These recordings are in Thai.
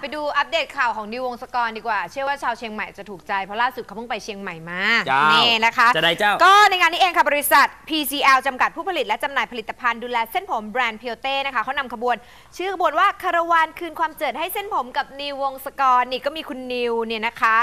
ไปดูอัปเดตข่าวของดิววงศกรดีกว่า เชื่อว่าชาวเชียงใหม่จะถูกใจ เพราะล่าสุดเขาเพิ่งไปเชียงใหม่มาเจ้านี่นะคะ จะได้เจ้า ก็ในงานนี้เองค่ะบริษัท PCL จำกัดผู้ผลิตและจำหน่ายผลิตภัณฑ์ดูแลเส้นผมแบรนด์เพียวเต้นะคะเขานำขบวน ชื่อขบวนว่าคาราวานคืนความเจิดให้เส้นผมกับนิววงศกรนี่ก็มีคุณนิวเนี่ยนะคะ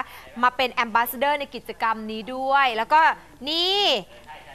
มาเป็นแอมบาสเดอร์ในกิจกรรมนี้ด้วย แล้วก็นี่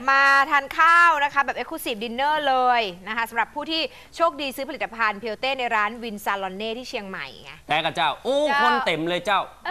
มาทานข้าวนะคะแบบ Exclusive Dinner เลยนะคะสำหรับผู้ที่โชคดีซื้อผลิตภัณฑ์เพียวเต้ในร้านวินซาลอนเน่ที่เชียงใหม่ไง แต่กับเจ้า โอ้ เจ้า คนเต็มเลยเจ้า เอ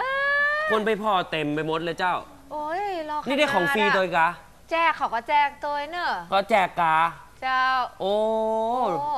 อคนไปพอเต็มไปหมดเลยเจ้า โอ้ยรอขนานี่ได้ของฟรีะตัวอีกอะแจกเขาก็แจกตัวเนอะก็แจกกา เจ้าโอ้ โอ้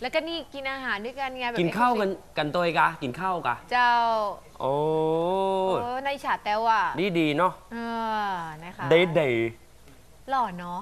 แล้วก็นี่กินอาหารด้วยกันไงแบบ กินข้าวกัน exclusive กันตัวอีกอะกินข้าวกะ เจ้าโอ้ โอ้ในฉาแต้วอะ นี่ดีเนาะ เออนะคะ เดย์เดย์ หล่อเนาะ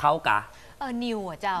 เขากะ เออนิวอะเจ้า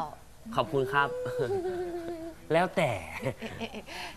ขอบคุณครับ แล้วแต่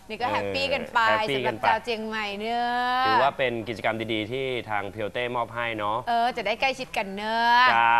นี่ก็เออแฮปปี้กันไปแฮปปี้สำหกัรับนไปเจ้าเจียงใหม่เนอะถือว่าเป็นกิจกรรมดีๆ ที่ทางเพียวเต้มอบให้เนาะเออ จะได้ใกล้ชิดกันเนอะ จ้า